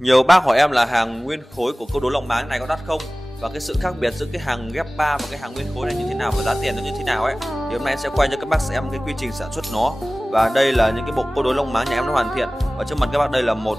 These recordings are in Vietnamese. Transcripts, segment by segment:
Nhiều bác hỏi em là hàng nguyên khối của câu đối lòng máng này có đắt không? Và cái sự khác biệt giữa cái hàng ghép 3 và cái hàng nguyên khối này như thế nào và giá tiền nó như thế nào ấy Thì hôm nay em sẽ quay cho các bác xem cái quy trình sản xuất nó. Và đây là những cái bộ câu đối lông máng nhà em đã hoàn thiện. Và trước mặt các bác đây là một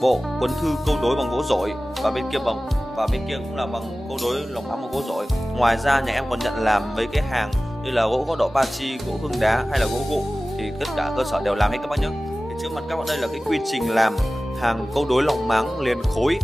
bộ cuốn thư câu đối bằng gỗ rổi Và bên kia bằng và bên kia cũng là bằng câu đối lồng máng bằng gỗ rổi. Ngoài ra nhà em còn nhận làm mấy cái hàng như là gỗ gỗ đỏ ba chi, gỗ hương đá hay là gỗ gụ Thì tất cả cơ sở đều làm hết các bác nhé. Thì trước mặt các bác đây là cái quy trình làm hàng câu đối lòng máng liền khối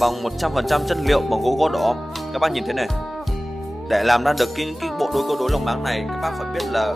bằng 100% chất liệu bằng gỗ gỗ đỏ. Các bác nhìn thế này. Để làm ra được cái, cái bộ đôi câu đối lòng máng này các bác phải biết là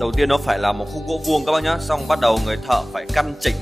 đầu tiên nó phải là một khúc gỗ vuông các bác nhá. Xong bắt đầu người thợ phải căn chỉnh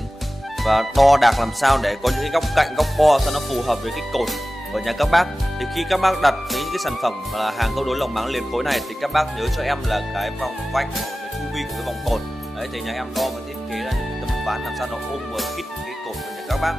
và đo đạc làm sao để có những cái góc cạnh góc bo cho nó phù hợp với cái cột của nhà các bác. Thì khi các bác đặt những cái sản phẩm là hàng câu đối lòng máng liền khối này thì các bác nhớ cho em là cái vòng vách của cái chu vi của cái vòng cột đấy, thì nhà em đo và thiết kế ra những tấm ván làm sao nó ôm vừa khít cái cột của nhà các bác.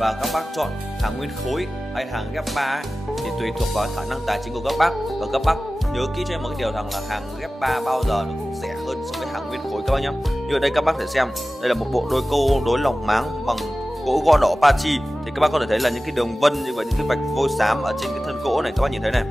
Và các bác chọn hàng nguyên khối hay hàng ghép ba thì tùy thuộc vào khả năng tài chính của các bác. Và các bác nhớ kỹ cho em một cái điều rằng là hàng ghép ba bao giờ nó cũng rẻ hơn so với hàng nguyên khối các bác nhé như ở đây các bác thể xem, đây là một bộ đôi câu đối lòng máng bằng gỗ gõ đỏ pachi thì các bác có thể thấy là những cái đường vân như vậy, những cái vạch vôi xám ở trên cái thân gỗ này, các bác nhìn thấy này.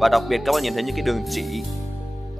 Và đặc biệt các bác nhìn thấy những cái đường chỉ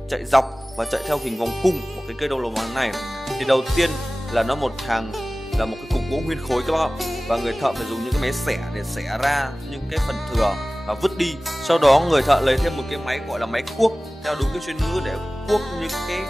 chạy dọc và chạy theo hình vòng cung của cái cây đầu lồng máng này, thì đầu tiên là nó một hàng, là một cái cục gỗ nguyên khối các bác và người thợ phải dùng những cái máy xẻ để xẻ ra những cái phần thừa và vứt đi. Sau đó người thợ lấy thêm một cái máy gọi là máy cuốc, theo đúng cái chuyên ngữ để cuốc những cái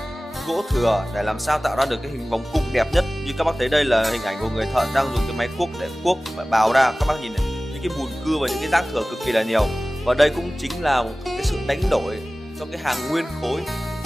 gỗ thừa để làm sao tạo ra được cái hình vòng cung đẹp nhất. Như các bác thấy đây là hình ảnh của người thợ đang dùng cái máy cuốc để cuốc và bào ra. Các bác nhìn này, những cái bùn cưa và những cái rác thừa cực kỳ là nhiều. Và đây cũng chính là một cái sự đánh đổi cho cái hàng nguyên khối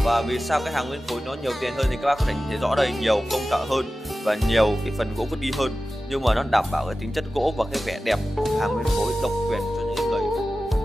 và vì sao cái hàng nguyên khối nó nhiều tiền hơn thì các bác có thể nhìn thấy rõ đây, nhiều công thợ hơn và nhiều cái phần gỗ vứt đi hơn. Nhưng mà nó đảm bảo cái tính chất gỗ và cái vẻ đẹp của hàng nguyên khối độc quyền cho những người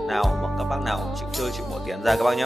nào mà các bác nào chịu chơi, chịu bỏ tiền ra các bác nhé.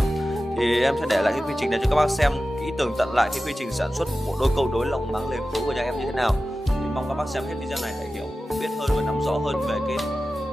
Thì em sẽ để lại cái quy trình này cho các bác xem, kỹ tường tận lại cái quy trình sản xuất bộ đôi câu đối lòng máng liền khối của nhà em như thế nào. Thì mong các bác xem hết video này để hiểu, biết hơn và nắm rõ hơn về cái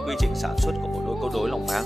quy trình sản xuất của bộ đôi câu đối lòng máng.